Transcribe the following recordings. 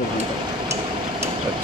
পর্যন্ত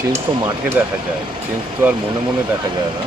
চেঞ্জ তো মাঠে দেখা যায়। চেঞ্জ তো আর মনে মনে দেখা যায় না।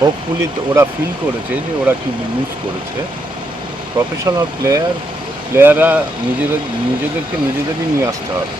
হোপফুলি ওরা ফিল করেছে যে ওরা কি লুজ করেছে। প্রফেশনাল প্লেয়ার প্লেয়াররা নিজেদের, নিজেদেরকে নিজেদেরই নিয়ে আসতে হবে।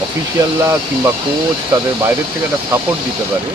অফিসিয়ালরা কিংবা কোচ তাদের বাইরের থেকে একটা সাপোর্ট দিতে পারে।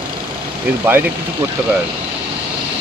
এর বাইরে কিছু করতে পারে না।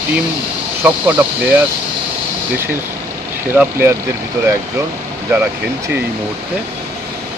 টিম সব কটা প্লেয়ার দেশের সেরা প্লেয়ারদের ভিতরে একজন যারা খেলছে এই মুহূর্তে।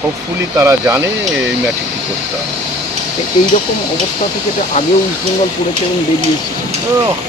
হোপফুলি তারা জানে এই ম্যাচে কী করতে হবে এইরকম অবস্থা থেকে তো আগেও ইস্ট বেঙ্গল পড়েছে এবং বেরিয়েছে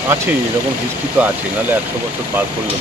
আছে এরকম হিস্ট্রি তো আছে নাহলে একশো বছর পার করল?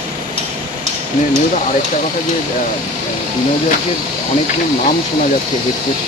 আরেকটা কথা যে আহ, বিনয় নাম শোনা যাচ্ছে হেড কোচ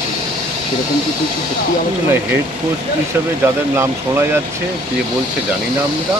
সেরকম কি কিছু সত্যি আলোচনা? না হেড কোচ হিসেবে যাদের নাম শোনা যাচ্ছে কে বলছে জানি না আমরা।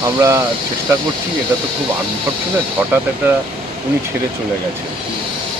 আমরা চেষ্টা করছি এটা তো খুব আনফর্চুনেট হঠাৎ একটা উনি ছেড়ে চলে গেছেন।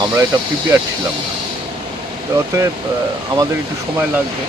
আমরা এটা প্রিপেয়ার ছিলাম না। অতএব আমাদের একটু সময় লাগবে।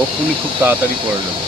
ও উনি খুব তাড়াতাড়ি করে নেব